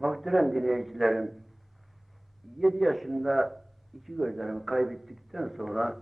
Muhterem dinleyicilerim, 7 yaşında iki gözlerimi kaybettikten sonra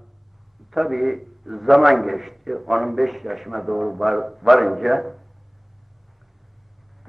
tabii zaman geçti. 15 yaşıma doğru var, varınca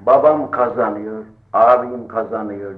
babam kazanıyor, abim kazanıyor,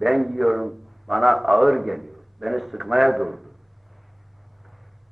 ben yiyorum, bana ağır geliyor. Beni sıkmaya durdu.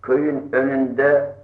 Köyün önünde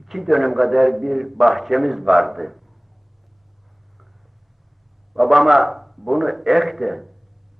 iki dönüm kadar bir bahçemiz vardı. Babama bunu ek de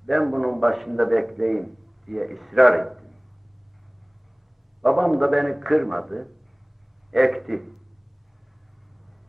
ben bunun başında bekleyeyim diye ısrar ettim. Babam da beni kırmadı, ekti.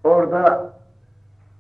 Orada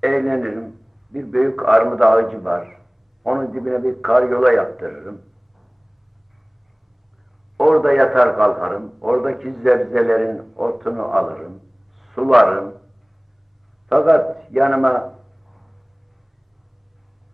eğlenirim. Bir büyük armut ağacı var. Onun dibine bir kar yola yaptırırım. Orada yatar kalkarım. Oradaki zebzelerin otunu alırım. Sularım. Fakat yanıma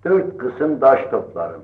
dört kısım taş toplarım.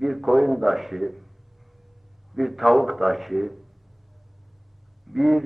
Bir koyun taşı, bir tavuk taşı, bir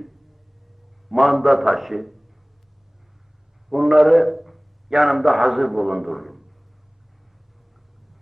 manda taşı. Bunları yanımda hazır bulundururum.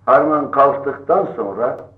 Harman kalktıktan sonra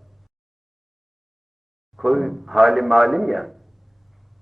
koy hali malum ya,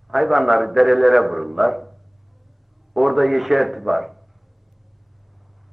hayvanları derelere vururlar. Orada yeşert var.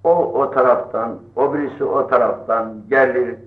O o taraftan, o birisi o taraftan gelir.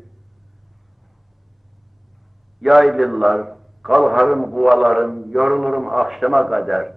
Yaylırlar, kalkarım kuvalarım, yorulurum akşama kadar.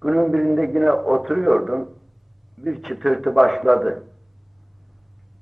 Günün birinde yine oturuyordum, bir çıtırtı başladı.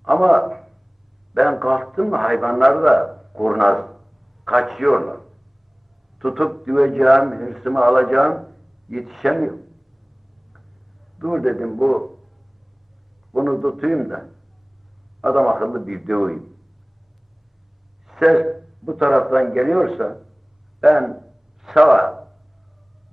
Ama ben kalktım hayvanlar da kurnaz, kaçıyorlar. Tutup düveceğim, hırsımı alacağım, yetişemiyorum. Dur dedim bu, bunu tutayım da adam akıllı bir döveyim. Ses bu taraftan geliyorsa ben sağa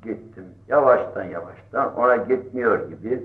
gittim. Yavaştan yavaştan ona gitmiyor gibi.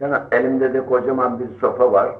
Yani elimde de kocaman bir sopa var.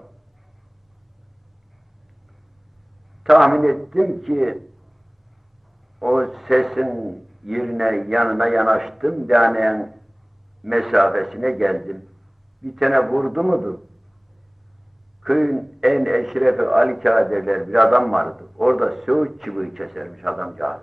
Tahmin ettim ki o sesin yerine yanına yanaştım. Yani mesafesine geldim. Bir tane vurdu mudur? Köyün en eşrefi Ali Kadirler bir adam vardı. Orada söğüt çubuğu kesermiş adamcağız.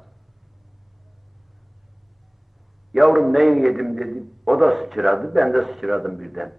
Yavrum neyi yedim dedi. O da sıçradı, ben de sıçradım birden.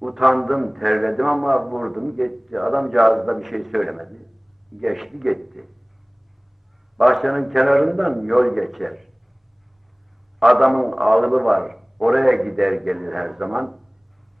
Utandım, terledim ama vurdum gitti. Adamcağız da bir şey söylemedi. Geçti gitti. Bahçenin kenarından yol geçer. Adamın ağlı var. Oraya gider gelir her zaman.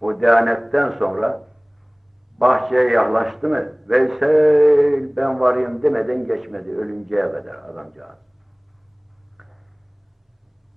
O dehanetten sonra bahçeye yaklaştı mı Veysel ben varayım demeden geçmedi ölünceye kadar adamcağız.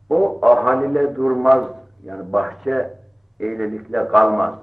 O ahaliyle durmaz. Yani bahçe eğlelikle kalmaz.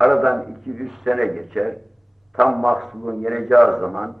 Aradan iki yüz sene geçer. Tam mahsulun yeneceği zaman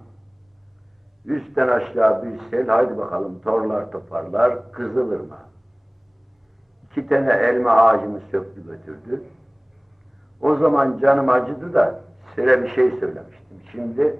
üstten aşağı bir sel haydi bakalım torlar toparlar Kızılırma. İki tane elma ağacını söktü götürdü. O zaman canım acıdı da size bir şey söylemiştim. Şimdi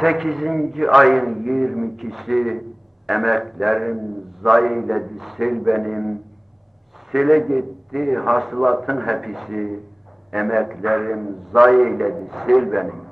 sekizinci ayın yirmi ikisi emeklerim zayledi sil benim sile gitti hasılatın hepsi emeklerim zayledi sil benim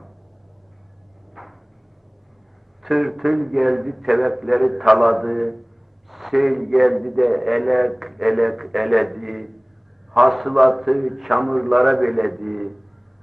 tırtıl geldi tevekleri taladı sel geldi de elek elek eledi hasılatı çamurlara beledi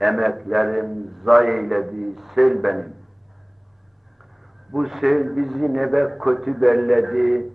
emeklerim zayledi sil benim bu sel bizi ne be kötü belledi,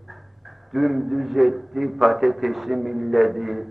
dümdüz etti, patatesi milledi.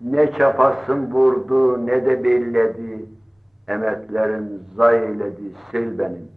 Ne çapasın vurdu, ne de belledi. Emeklerim zayledi, sel benim.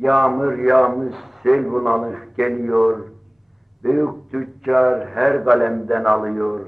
Yağmur yağmış, sel bulanık geliyor. Büyük tüccar her kalemden alıyor.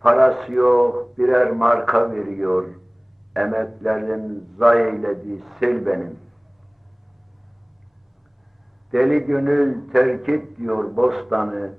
Parası yok, birer marka veriyor. Emeklerim zayledi, sel benim. Deli gönül terk et diyor bostanı.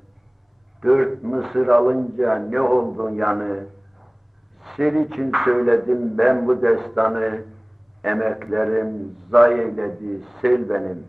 Dört mısır alınca ne oldun yanı? Sen için söyledim ben bu destanı. Emeklerim zayi eyledi sel benim.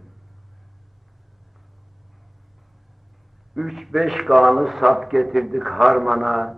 Üç beş kanı sap getirdik harmana,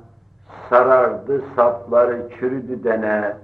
sarardı sapları çürüdü dene,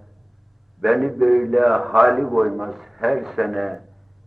beni böyle hali koymaz her sene,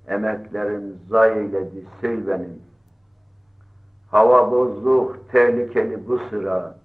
emeklerim zay eyledi sil benim. Hava bozuk, tehlikeli bu sıra,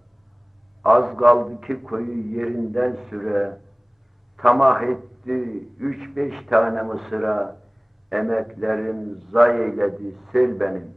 az kaldı ki koyu yerinden süre, tamah etti üç beş tane mısıra, emeklerim zay eyledi sil benim.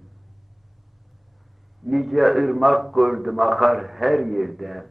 Nice ırmak gördüm akar her yerde.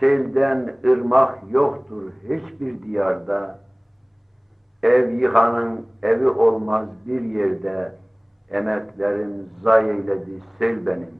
Selden ırmak yoktur hiçbir diyarda. Ev yıkanın evi olmaz bir yerde. Emeklerim zay eyledi sel benim.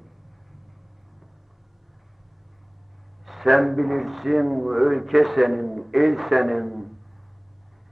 Sen bilirsin ülke senin, el senin.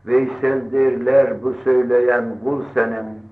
Veysel derler bu söyleyen kul senin.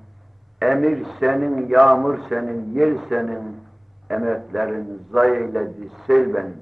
Emir senin, yağmur senin, yer senin emeklerin zay eyledi sel benim.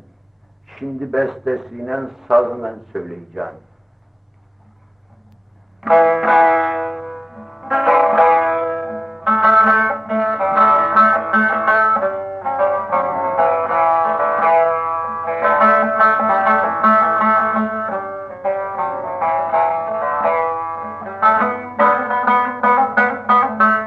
Şimdi bestesiyle sazla söyleyeceğim.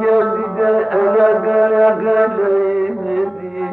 geldi de ele gele geleydi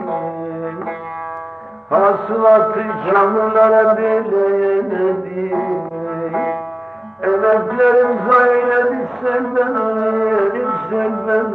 Hasılatı camlara beleydi Emeklerim zayledi sen ben öğrenim Sen ben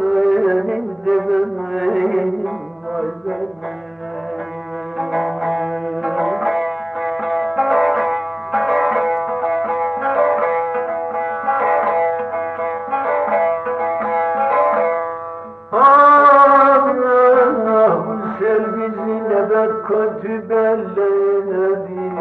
kötü belledim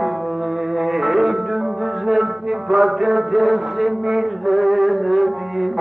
Dümdüz etli patatesi milledim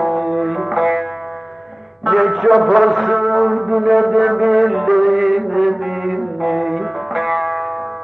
Ne çapası vurdu ne de belledim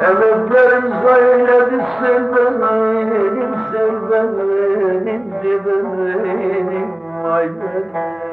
Emeklerim söyledi sen benim, sen benim, de benim, vay benim.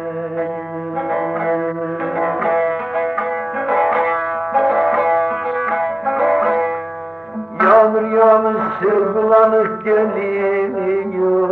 Yağmur sırgılanıp geliyor.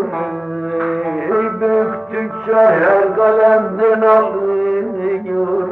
Büktükçe her kalemden alınıyor.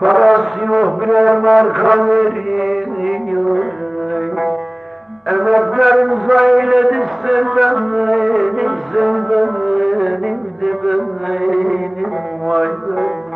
Parası yok birer marka veriyor Emeklerim zayledi sen benim, sen benim, de benim, vay benim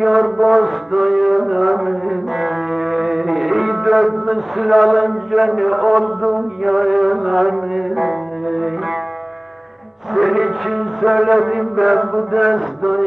yar bastığını Dört mısır alınca ne oldun yayınanı Sen için söyledim ben bu destanı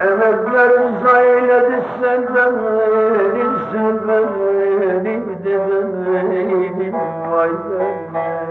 Emeklerim zayledi senden benim, sen benim, de vay benim.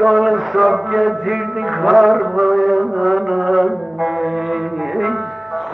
Üç beş kanı sap getirdik harmanana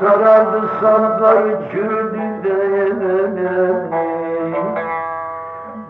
Sarardı sapları çürüdü değene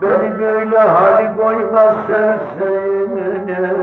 Beni böyle hali koymaz serseyene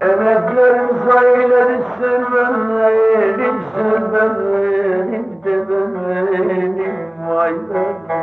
Emeklerim sayıları sen benim, sen benim de tanemsin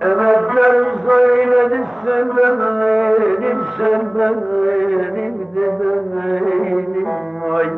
Emekler söyledi sen benim Sen benim de benim Vay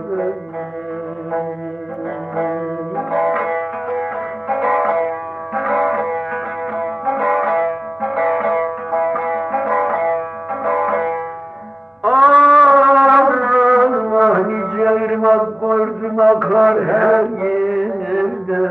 gördüm akar her yerde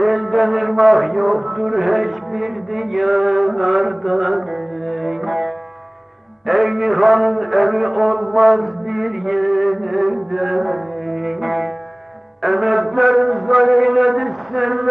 Selden ırmak yoktur hiçbir diyarda. Ey hanın evi olmaz bir yerde. Emeklerin zayledi sen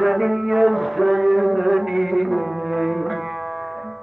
yer söyleni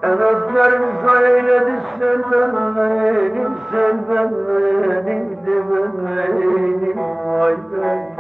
Emeklerin söyledi sen benim Sen benim de benim Vay benim